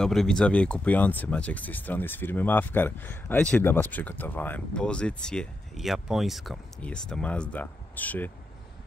Dobry widzowie kupujący, Maciek z tej strony z firmy Mafkar, a dzisiaj dla Was przygotowałem pozycję japońską. Jest to Mazda 3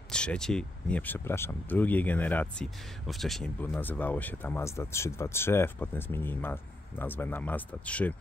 trzeciej, nie przepraszam, drugiej generacji, bo wcześniej było, nazywało się ta Mazda 323, potem zmienili ma, nazwę na Mazda 3,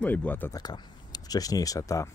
no i była ta taka wcześniejsza ta,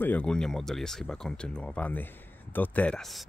no i ogólnie model jest chyba kontynuowany do teraz.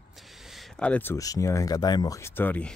Ale cóż, nie gadajmy o historii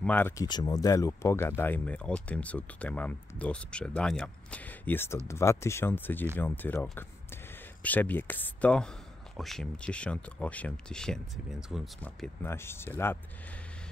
marki czy modelu, pogadajmy o tym, co tutaj mam do sprzedania. Jest to 2009 rok. Przebieg 188 tysięcy, więc wóz ma 15 lat,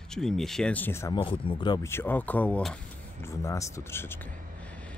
czyli miesięcznie samochód mógł robić około 12 troszeczkę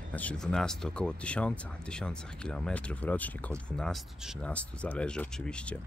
znaczy 12, około 1000, 1000 km rocznie, około 12-13, zależy oczywiście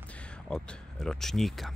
od rocznika.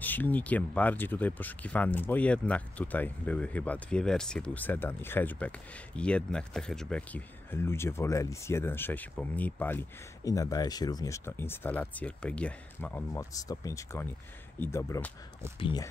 Z silnikiem bardziej tutaj poszukiwanym, bo jednak tutaj były chyba dwie wersje, był sedan i hatchback. Jednak te hatchbacki ludzie woleli z 1.6, bo mniej pali i nadaje się również do instalacji LPG. Ma on moc 105 koni i dobrą opinię.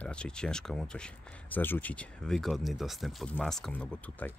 Raczej ciężko mu coś zarzucić. Wygodny dostęp pod maską, no bo tutaj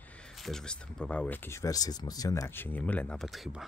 też występowały jakieś wersje wzmocnione, jak się nie mylę, nawet chyba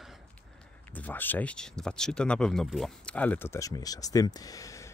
2.6, 2.3 to na pewno było, ale to też mniejsza z tym.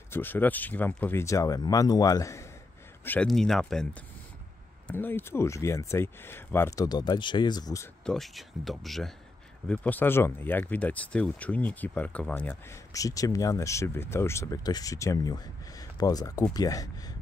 Cóż, rocznik Wam powiedziałem, manual, przedni napęd. No i cóż, więcej warto dodać, że jest wóz dość dobrze wyposażony. Jak widać z tyłu czujniki parkowania, przyciemniane szyby, to już sobie ktoś przyciemnił po zakupie,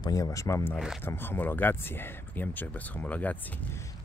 ponieważ mam nawet tam homologację. W Niemczech bez homologacji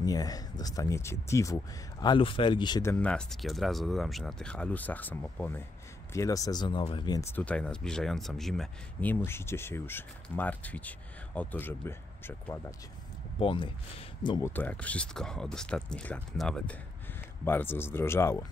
nie dostaniecie TIV-u. Alu felgi 17. Od razu dodam, że na tych alusach są opony wielosezonowe, więc tutaj na zbliżającą zimę nie musicie się już martwić o to, żeby przekładać opony, no bo to jak wszystko od ostatnich lat nawet bardzo zdrożało.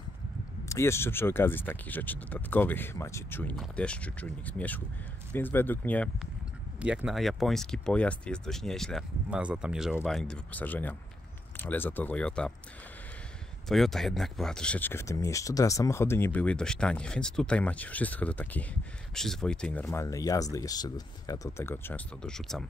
Jeszcze przy okazji z takich rzeczy dodatkowych macie czujnik deszczu, czujnik zmierzchu, więc według mnie jak na japoński pojazd jest dość nieźle. Mazda tam nie żałowała nigdy wyposażenia, ale za to Toyota Toyota jednak była troszeczkę w tym miejscu. Teraz samochody nie były dość tanie, więc tutaj macie wszystko do takiej przyzwoitej, normalnej jazdy. Jeszcze do, ja do tego często dorzucam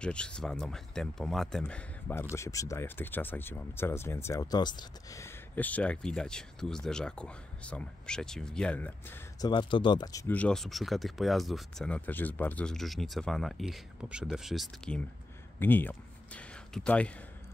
rzecz zwaną tempomatem. Bardzo się przydaje w tych czasach, gdzie mamy coraz więcej autostrad. Jeszcze jak widać, tu w zderzaku są przeciwgielne. Co warto dodać, dużo osób szuka tych pojazdów, cena też jest bardzo zróżnicowana ich, bo przede wszystkim gniją. Tutaj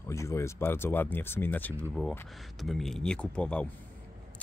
o dziwo jest bardzo ładnie, w sumie inaczej by było, to bym jej nie kupował.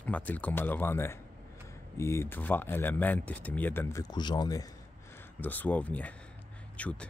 Ma tylko malowane i dwa elementy, w tym jeden wykurzony dosłownie ciut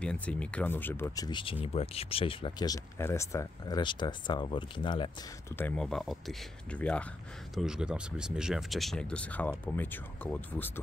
więcej mikronów, żeby oczywiście nie było jakichś przejść w lakierze. Reszta, reszta jest cała w oryginale. Tutaj mowa o tych drzwiach. To już go tam sobie zmierzyłem wcześniej, jak dosychała po myciu. Około 200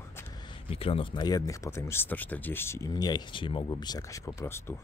mikronów na jednych, potem już 140 i mniej, czyli mogło być jakaś po prostu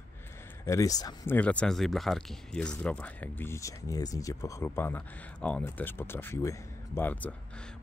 rysa. No i wracając do tej blacharki, jest zdrowa, jak widzicie, nie jest nigdzie pochrupana, a one też potrafiły bardzo,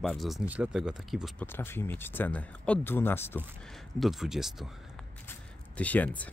bardzo znić. Dlatego taki wóz potrafi mieć cenę od 12 do 20 tysięcy.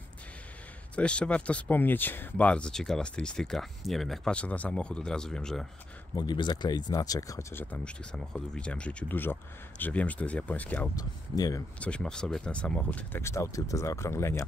Co jeszcze warto wspomnieć? Bardzo ciekawa stylistyka. Nie wiem, jak patrzę na samochód, od razu wiem, że mogliby zakleić znaczek, chociaż ja tam już tych samochodów widziałem w życiu dużo, że wiem, że to jest japońskie auto. Nie wiem, coś ma w sobie ten samochód, te kształty, te zaokrąglenia.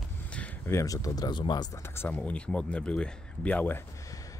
Wiem, że to od razu Mazda. Tak samo u nich modne były białe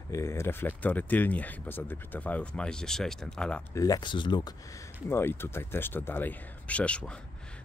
yy, reflektory tylnie, chyba zadebiutowały w Mazdzie 6, ten ala Lexus Look. No i tutaj też to dalej przeszło.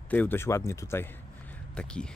Tył dość ładnie tutaj taki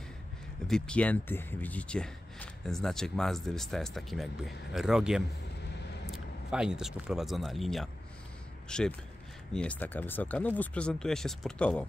wypięty. Widzicie, ten znaczek Mazdy wystaje z takim jakby rogiem. Fajnie też poprowadzona linia szyb. Nie jest taka wysoka. No wóz prezentuje się sportowo.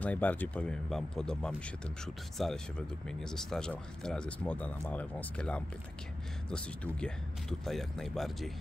Najbardziej powiem Wam, podoba mi się ten przód. Wcale się według mnie nie zestarzał. Teraz jest moda na małe, wąskie lampy, takie dosyć długie. Tutaj jak najbardziej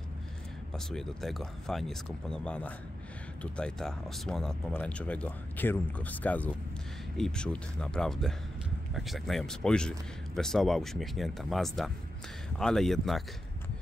pasuje do tego. Fajnie skomponowana. Tutaj ta osłona od pomarańczowego kierunkowskazu i przód naprawdę jak się tak na nią spojrzy, wesoła, uśmiechnięta Mazda, ale jednak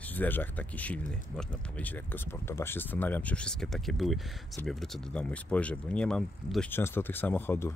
zderzak taki silny, można powiedzieć lekko sportowa. Się zastanawiam, czy wszystkie takie były. Sobie wrócę do domu i spojrzę, bo nie mam dość często tych samochodów.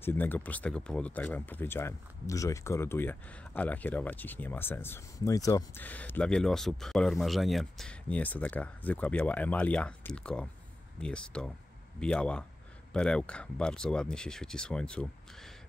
Z jednego prostego powodu, tak Wam powiedziałem, dużo ich koroduje, ale kierować ich nie ma sensu. No i co? Dla wielu osób kolor marzenie nie jest to taka zwykła biała emalia, tylko jest to biała perełka. Bardzo ładnie się świeci słońcu.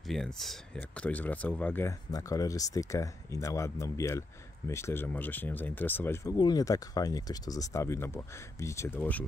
Więc jak ktoś zwraca uwagę na kolorystykę i na ładną biel, myślę, że może się nią zainteresować. W ogóle tak fajnie ktoś to zestawił, no bo widzicie, dołożył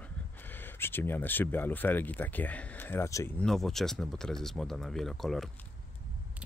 przyciemniane szyby, alufelgi takie raczej nowoczesne, bo teraz jest moda na wielokolor,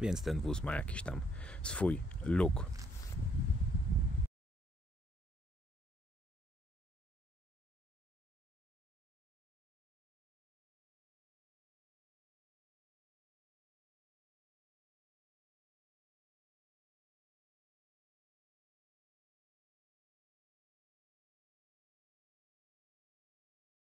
więc ten wóz ma jakiś tam swój look.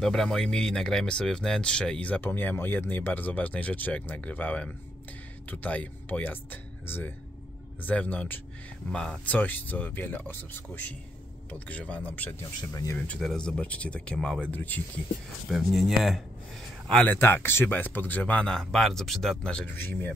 Dobra, moi mili, nagrajmy sobie wnętrze i zapomniałem o jednej bardzo ważnej rzeczy, jak nagrywałem. Tutaj pojazd z zewnątrz ma coś, co wiele osób skusi. Podgrzewaną przednią szybę. Nie wiem, czy teraz zobaczycie takie małe druciki. Pewnie nie. Ale tak, szyba jest podgrzewana. Bardzo przydatna rzecz w zimie.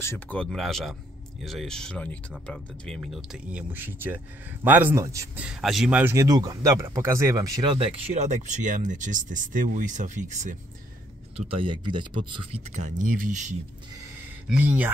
Szybko odmraża jeżeli jest szronik, to naprawdę dwie minuty i nie musicie marznąć. A zima już niedługo. Dobra, pokazuję Wam środek. Środek przyjemny, czysty z tyłu i sofiksy. Tutaj jak widać podsufitka nie wisi. Linia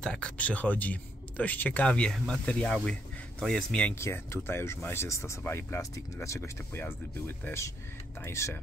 tak przechodzi. Dość ciekawie. Materiały to jest miękkie. Tutaj już macie zastosowali plastik. Dlaczegoś te pojazdy były też tańsze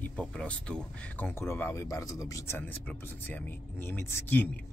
i po prostu konkurowały bardzo dobrze ceny z propozycjami niemieckimi.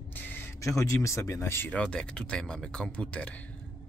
Przechodzimy sobie na środek. Tutaj mamy komputer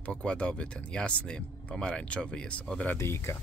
pokładowy, ten jasny, pomarańczowy jest od radyjka.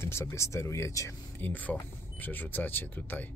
Tym sobie sterujecie. Info przerzucacie tutaj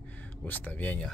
ustawienia.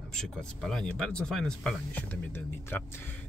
Na przykład spalanie. Bardzo fajne spalanie. 7,1 litra.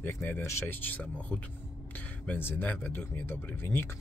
Jak na 1,6 samochód. Benzynę. Według mnie dobry wynik.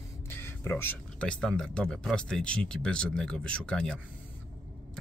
Proszę. Tutaj standardowe, proste liczniki bez żadnego wyszukania.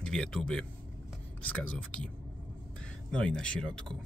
Dwie tuby wskazówki. No i na środku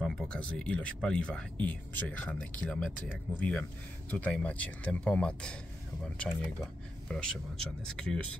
Wam pokazuje ilość paliwa i przejechane kilometry. Jak mówiłem, tutaj macie tempomat, włączanie go, proszę, włączany z cruise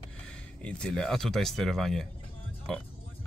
i tyle. A tutaj sterowanie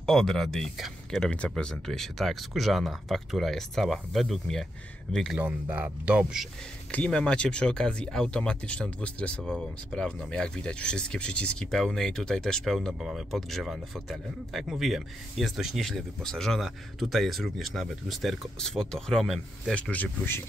od radyjka. Kierownica prezentuje się tak, skórzana, faktura jest cała, według mnie wygląda dobrze. Klimę macie przy okazji automatyczną, dwustresową, sprawną. Jak widać wszystkie przyciski pełne i tutaj też pełno, bo mamy podgrzewane fotele. No tak jak mówiłem, jest dość nieźle wyposażona. Tutaj jest również nawet lusterko z fotochromem, też duży plusik.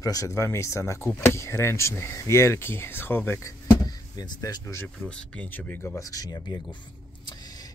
Proszę, dwa miejsca na kubki, ręczny, wielki schowek, więc też duży plus. Pięciobiegowa skrzynia biegów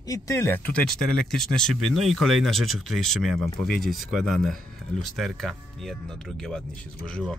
i tyle. Tutaj cztery elektryczne szyby. No i kolejna rzecz, o której jeszcze miałem Wam powiedzieć. Składane lusterka. Jedno, drugie ładnie się złożyło.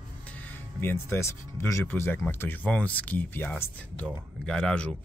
Więc to jest duży plus, jak ma ktoś wąski wjazd do garażu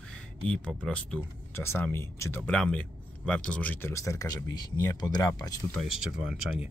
i po prostu czasami, czy do bramy, warto złożyć te lusterka, żeby ich nie podrapać. Tutaj jeszcze wyłączanie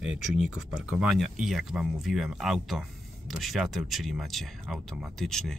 e, czujników parkowania i jak Wam mówiłem, auto do świateł, czyli macie automatyczny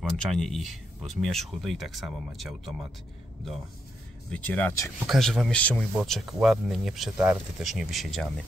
włączanie ich po zmierzchu, no i tak samo macie automat do wycieraczek. Pokażę Wam jeszcze mój boczek. Ładny, nieprzetarty, też nie wysiedziany.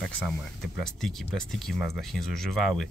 Tak samo jak te plastiki. Plastiki w Mazdach nie zużywały,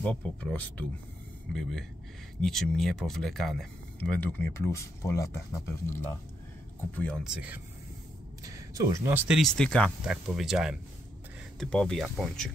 bo po prostu były niczym niepowlekane. Według mnie plus po latach na pewno dla kupujących. Cóż, no stylistyka, tak powiedziałem, typowy Japończyk.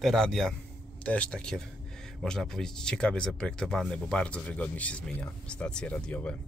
Te radia też takie, można powiedzieć, ciekawie zaprojektowane, bo bardzo wygodnie się zmienia stacje radiowe.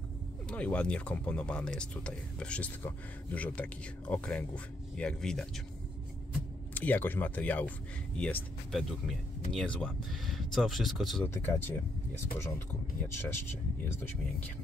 No i ładnie wkomponowane jest tutaj we wszystko. Dużo takich okręgów, jak widać. I jakość materiałów jest według mnie niezła. Co wszystko, co dotykacie, jest w porządku, nie trzeszczy, jest dość miękkie.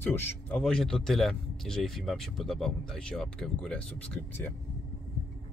Cóż, o wozie to tyle. Jeżeli film Wam się podobał, dajcie łapkę w górę, subskrypcję.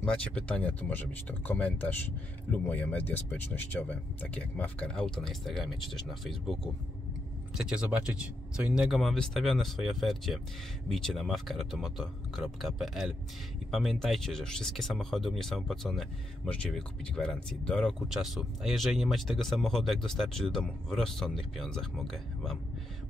Macie pytania, to może być to komentarz lub moje media społecznościowe, takie jak Mawkar Auto na Instagramie czy też na Facebooku. Chcecie zobaczyć, co innego mam wystawione w swojej ofercie? Bijcie na mawkarotomoto.pl i pamiętajcie, że wszystkie samochody u mnie są opłacone. Możecie wykupić gwarancję do roku czasu, a jeżeli nie macie tego samochodu, jak dostarczy do domu w rozsądnych pieniądzach, mogę Wam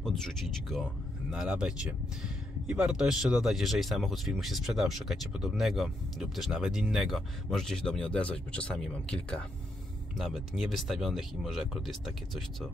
podrzucić go na lawecie. I warto jeszcze dodać, jeżeli samochód z filmu się sprzedał, szukacie podobnego lub też nawet innego, możecie się do mnie odezwać, bo czasami mam kilka nawet niewystawionych i może akurat jest takie coś, co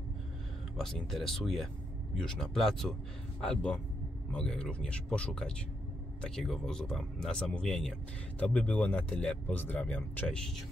Was interesuje już na placu, albo mogę również poszukać takiego wozu Wam na zamówienie. To by było na tyle. Pozdrawiam. Cześć.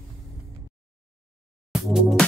Thank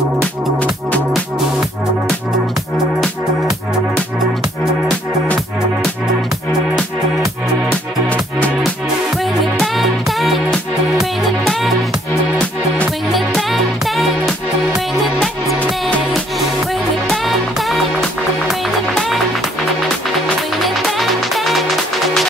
you.